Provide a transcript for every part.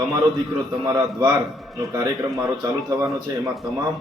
તમારો દીકરો તમારા દ્વારનો કાર્યક્રમ મારો ચાલુ થવાનો છે. એમાં તમામ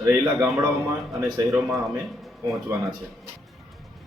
રહેલા ગામડાઓમાં અને શહેરોમાં અમે પહોંચવાના છે.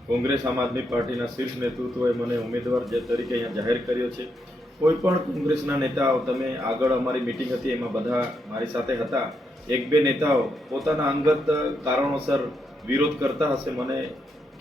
કોંગ્રેસ આમ આદમી પાર્ટીના શીર્ષ નેતૃત્વએ મને ઉમેદવાર જે તરીકે અહીંયા જાહેર કર્યો છે. કોઈ પણ કોંગ્રેસના નેતાઓ, તમે આગળ અમારી મિટિંગ હતી, એમાં બધા મારી સાથે હતા. એક બે નેતાઓ પોતાના અંગત કારણોસર વિરોધ કરતા હશે, મને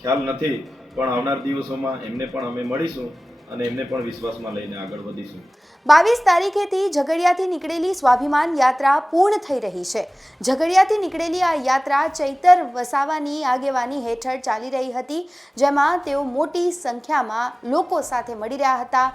ખ્યાલ નથી. પણ આવનાર દિવસોમાં એમને પણ અમે મળીશું. અને એમને પણ વિશ્વાસમાં લઈને આગળ વધીશું. બાવીસ તારીખેથી ઝઘડિયાથી નીકળેલી સ્વાભિમાન યાત્રા પૂર્ણ થઈ રહી છે. ઝઘડિયાથી નીકળેલી આ યાત્રા ચૈતર વસાવાની આગેવાની હેઠળ ચાલી રહી હતી, જેમાં તેઓ મોટી સંખ્યામાં લોકો સાથે મળી રહ્યા હતા,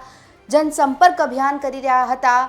જનસંપર્ક અભિયાન કરી રહ્યા હતા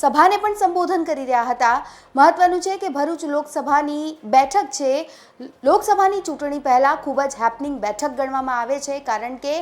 સભાને પણ સંબોધન કરી રહ્યા હતા. મહત્વનું છે કે ભરૂચ લોકસભાની બેઠક છે. લોકસભાની ચૂંટણી પહેલાં ખૂબ જ હેપનિંગ બેઠક ગણવામાં આવે છે, કારણ કે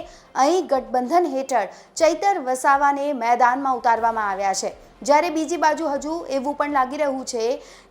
અહીં ગઠબંધન હેઠળ ચૈતર વસાવાને મેદાનમાં ઉતારવામાં આવ્યા છે. જ્યારે બીજી બાજુ હજુ એવું પણ લાગી રહ્યું છે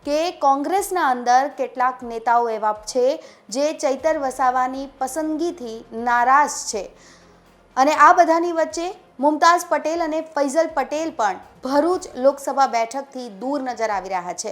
કે કોંગ્રેસના અંદર કેટલાક નેતાઓ એવા છે જે ચૈતર વસાવાની પસંદગીથી નારાજ છે. અને આ બધાની વચ્ચે મુમતાઝ પટેલ અને ફૈઝલ પટેલ પણ ભરૂચ લોકસભા બેઠકથી દૂર નજર આવી રહ્યા છે.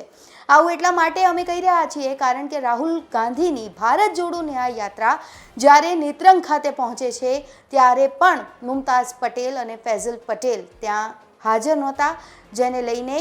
આવું એટલા માટે અમે કહી રહ્યા છીએ કારણ કે રાહુલ ગાંધીની ભારત જોડો ન્યાય યાત્રા જ્યારે નેત્રંગ ખાતે પહોંચે છે, ત્યારે પણ મુમતાઝ પટેલ અને ફૈઝલ પટેલ ત્યાં હાજર નહોતા, જેને લઈને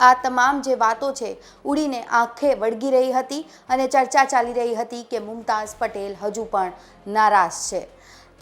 આ તમામ જે વાતો છે ઉડીને આંખે વળગી રહી હતી અને ચર્ચા ચાલી રહી હતી કે મુમતાઝ પટેલ હજુ પણ નારાજ છે.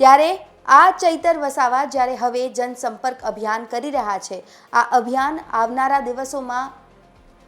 ત્યારે આ ચૈતર વસાવા જ્યારે હવે જનસંપર્ક અભિયાન કરી રહ્યા છે, આ અભિયાન આવનારા દિવસોમાં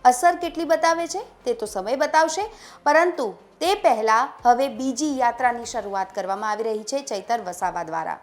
અસર કેટલી બતાવે છે તે તો સમય બતાવશે, પરંતુ તે પહેલાં હવે બીજી યાત્રાની શરૂઆત કરવામાં આવી રહી છે ચૈતર વસાવા દ્વારા.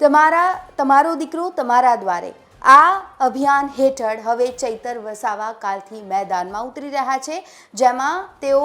તમારા, તમારો દીકરો તમારા દ્વારે. આ અભિયાન હેઠળ હવે ચૈતર વસાવા કાલથી મેદાનમાં ઉતરી રહ્યા છે, જેમાં તેઓ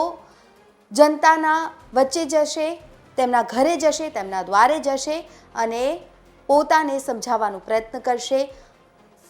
જનતાના વચ્ચે જશે તેમના ઘરે જશે, તેમના દ્વારે જશે અને પોતાને સમજાવવાનો પ્રયત્ન કરશે.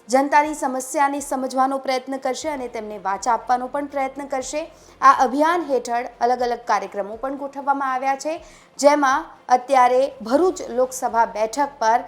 જનતાની સમસ્યાને સમજવાનો પ્રયત્ન કરશે અને તેમને વાચા આપવાનો પણ પ્રયત્ન કરશે. આ અભિયાન હેઠળ અલગ અલગ કાર્યક્રમો પણ ગોઠવવામાં આવ્યા છે. જેમાં અત્યારે ભરૂચ લોકસભા બેઠક પર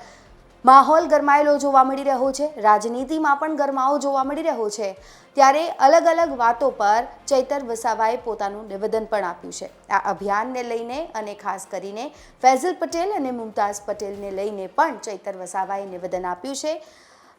માહોલ ગરમાયેલો જોવા મળી રહ્યો છે. રાજનીતિમાં પણ ગરમાવો જોવા મળી રહ્યો છે. ત્યારે અલગ અલગ વાતો પર ચૈતર વસાવાએ પોતાનું નિવેદન પણ આપ્યું છે. આ અભિયાનને લઈને અને ખાસ કરીને ફૈઝલ પટેલ અને મુમતાઝ પટેલને લઈને પણ ચૈતર વસાવાએ નિવેદન આપ્યું છે.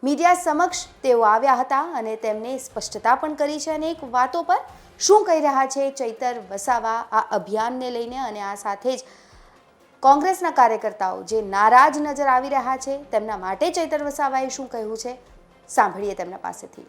મીડિયા સમક્ષ તેઓ આવ્યા હતા અને તેમને સ્પષ્ટતા પણ કરી છે અનેક વાતો પર શું કહી રહ્યા છે ચૈતર વસાવા આ અભિયાનને લઈને અને આ સાથે જ કોંગ્રેસના કાર્યકર્તાઓ જે નારાજ નજર આવી રહ્યા છે, તેમના માટે ચૈતર વસાવાએ શું કહ્યું છે? સાંભળીએ તેમના પાસેથી.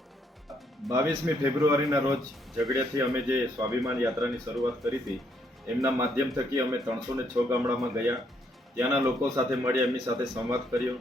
બાવીસમી ફેબ્રુઆરીના રોજ ઝઘડેથી અમે જે સ્વાભિમાન યાત્રાની શરૂઆત કરી હતી, એમના માધ્યમ થકી અમે ત્રણસો ને છ ગામડામાં ગયા. ત્યાંના લોકો સાથે મળી એમની સાથે સંવાદ કર્યો.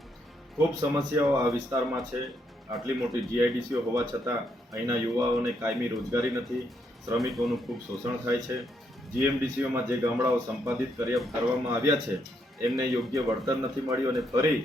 ખૂબ સમસ્યાઓ આ વિસ્તારમાં છે. આટલી મોટી જીઆઈડીસીઓ હોવા છતાં અહીંના યુવાઓને કાયમી રોજગારી નથી. શ્રમિકોનું ખૂબ શોષણ થાય છે. જીએમડીસીઓમાં જે ગામડાઓ સંપાદિત કરવામાં આવ્યા છે, એમને યોગ્ય વળતર નથી મળ્યું અને ફરી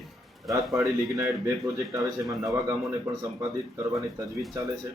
રાજપાડી લિગ્નાઇટ બે પ્રોજેક્ટ આવે છે, એમાં નવા ગામોને પણ સંપાદિત કરવાની તજવીજ ચાલે છે.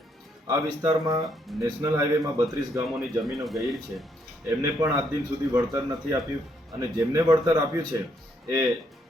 આ વિસ્તારમાં નેશનલ હાઈવેમાં બત્રીસ ગામોની જમીનો ગયેલ છે. એમને પણ આજ દિન સુધી વળતર નથી આપ્યું અને જેમને વળતર આપ્યું છે, એ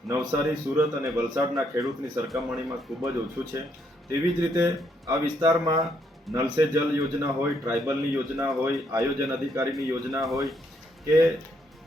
નવસારી, સુરત અને વલસાડના ખેડૂતની સરખામણીમાં ખૂબ જ ઓછું છે. તેવી જ રીતે આ વિસ્તારમાં નલ સે જલ યોજના હોય, ટ્રાઇબલની યોજના હોય, આયોજન અધિકારીની યોજના હોય કે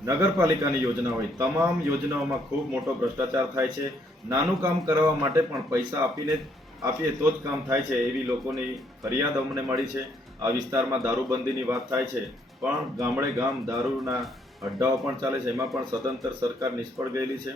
નગરપાલિકાની યોજના હોય, તમામ યોજનાઓમાં ખૂબ મોટો ભ્રષ્ટાચાર થાય છે. નાનું કામ કરાવવા માટે પણ પૈસા આપીને આપીએ તો જ કામ થાય છે એવી લોકોની ફરિયાદ અમને મળી છે. આ વિસ્તારમાં દારૂબંધીની વાત થાય છે. પણ ગામડે ગામ દારૂના અડ્ડાઓ પણ ચાલે છે. એમાં પણ સદંતર સરકાર નિષ્ફળ ગયેલી છે.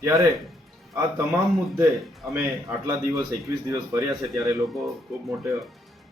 ત્યારે આ તમામ મુદ્દે અમે આટલા દિવસ, એકવીસ દિવસ ફર્યા છે ત્યારે લોકો ખૂબ મોટો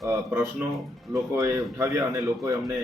પ્રશ્નો લોકોએ ઉઠાવ્યા અને લોકોએ અમને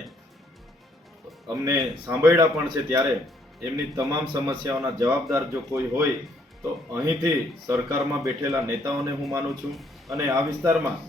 અમને સાંભળ્યા પણ છે ત્યારે એમની તમામ સમસ્યાઓના જવાબદાર જો કોઈ હોય તો અહીંથી સરકારમાં બેઠેલા નેતાઓને હું માનું છું અને આ વિસ્તારમાં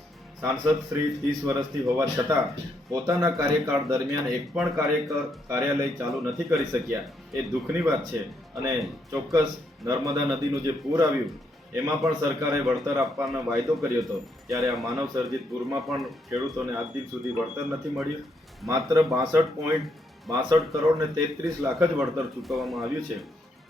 સાંસદ શ્રી ત્રીસ વર્ષથી હોવા છતાં પોતાના કાર્યકાળ દરમિયાન એક પણ કાર્ય કાર્યાલય ચાલુ નથી કરી શક્યા. એ દુઃખની વાત છે અને ચોક્કસ નર્મદા નદીનું જે પૂર આવ્યું એમાં પણ સરકારે વળતર આપવાનો વાયદો કર્યો હતો, ત્યારે આ માનવ સર્જિત પૂરમાં પણ ખેડૂતોને આજ દિન સુધી વળતર નથી મળ્યું. માત્ર બાસઠ પોઈન્ટ બાસઠ કરોડ ને તેત્રીસ લાખ જ વળતર ચૂકવવામાં આવ્યું છે.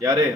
ત્યારે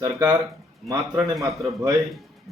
સરકાર માત્ર ને માત્ર ભય,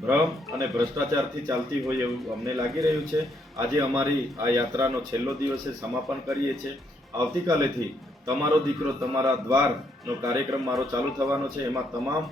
ભ્રમ અને ભ્રષ્ટાચારથી ચાલતી હોય એવું અમને લાગી રહ્યું છે. આજે અમારી આ યાત્રાનો છેલ્લો દિવસે સમાપન કરીએ છીએ. આવતીકાલેથી તમારો દીકરો તમારા દ્વારનો કાર્યક્રમ મારો ચાલુ થવાનો છે. એમાં તમામ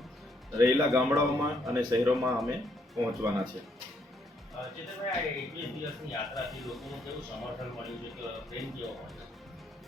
રહેલા ગામડાઓમાં અને શહેરોમાં અમે પહોંચવાના છે?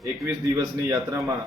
એકવીસ દિવસની યાત્રામાં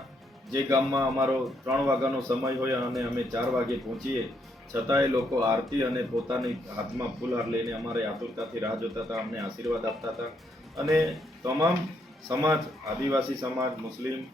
જે ગામમાં અમારો ત્રણ વાગ્યાનો સમય હોય અને અમે ચાર વાગે પહોંચીએ છતાંય લોકો આરતી અને પોતાની હાથમાં ફૂલહાર લઈને અમારે આતુરતાથી રાહ જોતા હતા અમને આશીર્વાદ આપતા હતા. અને તમામ સમાજ આદિવાસી સમાજ મુસ્લિમ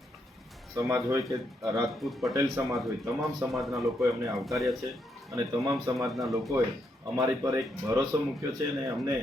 સમાજ હોય કે રાજપૂત પટેલ સમાજ હોય, તમામ સમાજના લોકોએ અમને આવકાર્યા છે અને તમામ સમાજના લોકોએ અમારી પર એક ભરોસો મૂક્યો છે અને અમને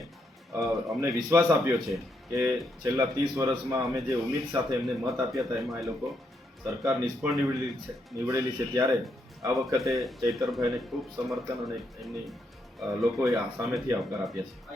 અમને વિશ્વાસ આપ્યો છે કે છેલ્લા ત્રીસ વર્ષમાં અમે જે ઉમેદ સાથે એમને મત આપ્યા હતા, એમાં એ લોકો સરકાર નિષ્ફળ નીવડેલી છે નીવડેલી છે. ત્યારે આ વખતે ચૈતરભાઈને ખૂબ સમર્થન અને એમની લોકોએ આ સામેથી આવકાર આપ્યા છે. અ,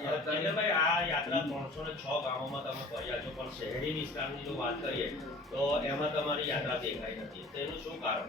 આ યાત્રા ત્રણસો ને છ ગામોમાં તમે ફર્યા છો પણ શહેરી વિસ્તારની જો વાત કરીએ તો એમાં તમારી યાત્રા દેખાઈ નથી. તેનું શું કારણ?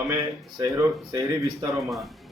અમે શહેરો શહેરી વિસ્તારોમાં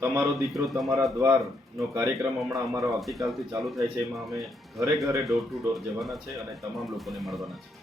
તમારો દીકરો તમારા દ્વારનો કાર્યક્રમ હમણાં અમારો આવતીકાલથી ચાલુ થાય છે. એમાં અમે ઘરે ઘરે ડોર ટુ ડોર જવાના છે અને તમામ લોકોને મળવાના છે.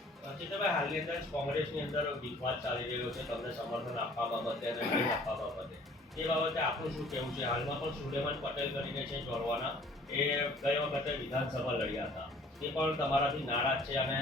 અ, હાલની અંદર કોંગ્રેસની અંદર વિવાદ ચાલી રહ્યો છે. તમને સમર્થન આપવા બાબતે અને આપવા બાબતે. એ બાબતે આપણું શું કહેવું છે? હાલમાં પણ સુલેમાન પટેલ કરીને છે જોડવાના. એ ગઈ વખતે વિધાનસભા લડ્યા હતા. એ પણ તમારાથી નારાજ છે અને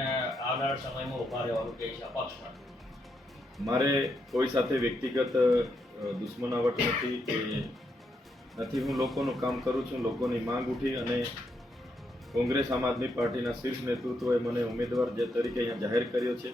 આવનારા સમયમાં ઊભા રહેવાનું કહે છે અપક્ષમાં મારે કોઈ સાથે વ્યક્તિગત દુશ્મનાવટ નથી કે નથી. હું લોકોનું કામ કરું છું, લોકોની માંગ ઉઠી અને કોંગ્રેસ આમ આદમી પાર્ટીના શીર્ષ નેતૃત્વએ મને ઉમેદવાર જે તરીકે અહીંયા જાહેર કર્યો છે.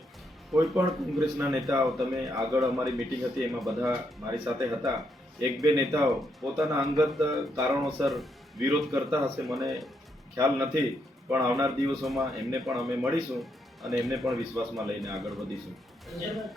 કોઈ પણ કોંગ્રેસના નેતાઓ, તમે આગળ અમારી મિટિંગ હતી, એમાં બધા મારી સાથે હતા. એક બે નેતાઓ પોતાના અંગત કારણોસર વિરોધ કરતા હશે મને ખ્યાલ નથી પણ આવનાર દિવસોમાં એમને પણ અમે મળીશું અને એમને પણ વિશ્વાસમાં લઈને આગળ વધીશું.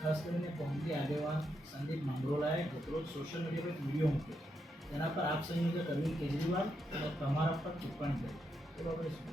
ખાસ કરીને કોંગ્રેસ આગેવાન સંદીપ મંગરોલાએ ગતરોજ સોશિયલ મીડિયા પર વીડિયો મૂક્યો. તેના પર આપ સંયોજક અરવિંદ કેજરીવાલ અને તમારા પર ટિપ્પણી કરી. એ બાબતે શું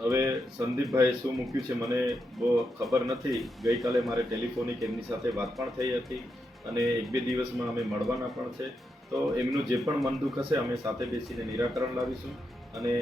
હવે સંદીપભાઈ શું મૂક્યું છે મને બહુ ખબર નથી. ગઈકાલે મારે ટેલિફોનિક એમની સાથે વાત પણ થઈ હતી. અને એક બે દિવસમાં અમે મળવાના પણ છે. તો એમનું જે પણ મન દુઃખ હશે અમે સાથે બેસીને નિરાકરણ લાવીશું અને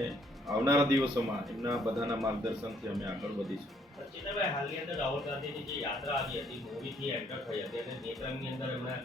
આવનારા દિવસોમાં એમના બધાના માર્ગદર્શનથી અમે આગળ વધીશું. ચિત્રભાઈ હાલની અંદર રાહુલ ગાંધીની જે યાત્રા આવી હતી મૂવીથી એન્ટર થઈ હતી અને નેત્રંગની અંદર એમણે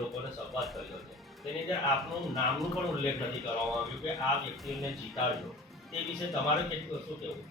લોકોને સંવાદ કર્યો છે. તેની અંદર આપનું નામનું પણ ઉલ્લેખ નથી કરવામાં આવ્યું કે આ વ્યક્તિને જીતાડજો. તે વિશે તમારે કેટલું શું કહેવું?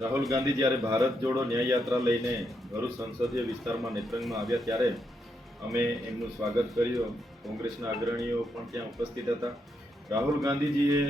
રાહુલ ગાંધી જ્યારે ભારત જોડો ન્યાય યાત્રા લઈને ભરૂચ સંસદીય વિસ્તારમાં નેત્રંગમાં આવ્યા ત્યારે અમે એમનું સ્વાગત કર્યું. કોંગ્રેસના અગ્રણીઓ પણ ત્યાં ઉપસ્થિત હતા. રાહુલ ગાંધીજીએ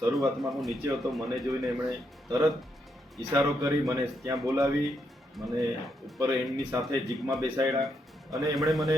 શરૂઆતમાં હું નીચે હતો, મને જોઈને એમણે તરત ઈશારો કરી મને ત્યાં બોલાવી. મને ઉપર એમની સાથે જીગમાં બેસાડ્યા અને એમણે મને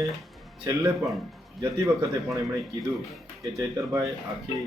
છેલ્લે પણ, જતી વખતે પણ એમણે કીધું કે, ચૈતરભાઈ, આખી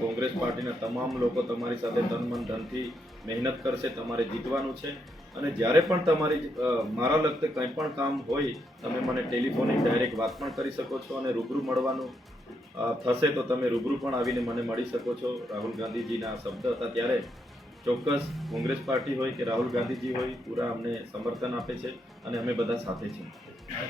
કોંગ્રેસ પાર્ટીના તમામ લોકો તમારી સાથે તન મન ધનથી મહેનત કરશે, તમારે જીતવાનું છે. અને જ્યારે પણ તમારી મારા લગતે કંઈ પણ કામ હોય તમે મને ટેલિફોનિક ડાયરેક્ટ વાત પણ કરી શકો છો અને રૂબરૂ મળવાનું થશે તો તમે રૂબરૂ પણ આવીને મને મળી શકો છો. રાહુલ ગાંધીજીના શબ્દ હતા ત્યારે ચોક્કસ કોંગ્રેસ પાર્ટી હોય કે રાહુલ ગાંધીજી હોય પૂરા અમને સમર્થન આપે છે અને અમે બધા સાથે છીએ.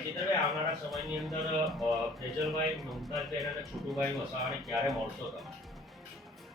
ચિત્રભાઈ આવનારા સમયની અંદર ફેજલભાઈ મુમતાજબેન અને છોટુભાઈ વસાવાને ક્યારે મળશો તમે?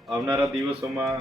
આવનારા દિવસોમાં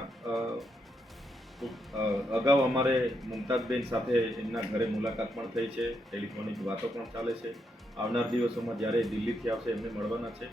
અગાઉ અમારે મુમતાજબેન સાથે એમના ઘરે મુલાકાત પણ થઈ છે. ટેલિફોનિક વાતો પણ ચાલે છે. આવનાર દિવસોમાં જ્યારે દિલ્હીથી આવશે એમને મળવાના છે.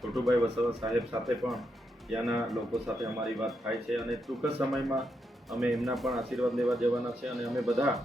છોટુભાઈ વસાવા સાહેબ સાથે પણ ત્યાંના લોકો સાથે અમારી વાત થાય છે અને ટૂંક સમયમાં અમે એમના પણ આશીર્વાદ લેવા જવાના છે અને અમે બધા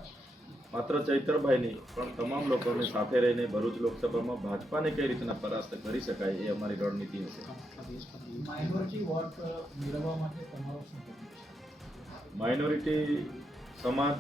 માત્ર ચૈતરભાઈની પણ તમામ લોકોને સાથે રહીને ભરૂચ લોકસભામાં ભાજપાને કઈ રીતના પરાસ્ત કરી શકાય એ અમારી રણનીતિ હશે. માઇનોરિટી સમાજ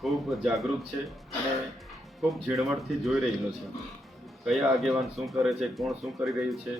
ખૂબ જાગૃત છે અને ખૂબ ઝીણવટથી જોઈ રહેલો છે. કયા આગેવાન શું કરે છે, કોણ શું કરી રહ્યું છે,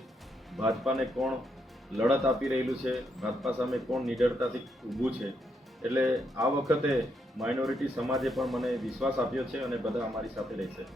ભાજપાને કોણ લડત આપી રહેલું છે, ભાજપા સામે કોણ નિડરતાથી ઊભું છે. એટલે આ વખતે માઇનોરિટી સમાજે પણ મને વિશ્વાસ આપ્યો છે અને બધા અમારી સાથે રહેશે.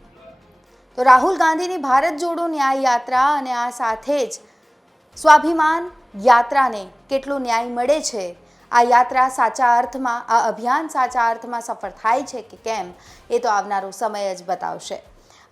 તો રાહુલ ગાંધીની ભારત જોડો ન્યાય યાત્રા અને આ સાથે જ સ્વાભિમાન યાત્રાને કેટલો ન્યાય મળે છે આ યાત્રા સાચા અર્થમાં, આ અભિયાન સાચા અર્થમાં સફળ થાય છે કે કેમ, એ તો આવનારો સમય જ બતાવશે.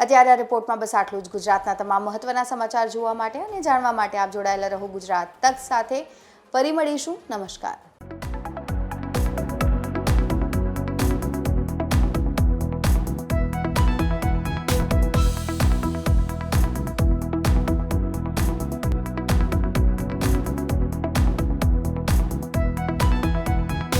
અત્યારે આ રિપોર્ટમાં બસ આટલું જ. ગુજરાતના તમામ મહત્વના સમાચાર જોવા માટે અને જાણવા માટે આપ જોડાયેલા રહો ગુજરાત તક સાથે. ફરી મળીશું. નમસ્કાર.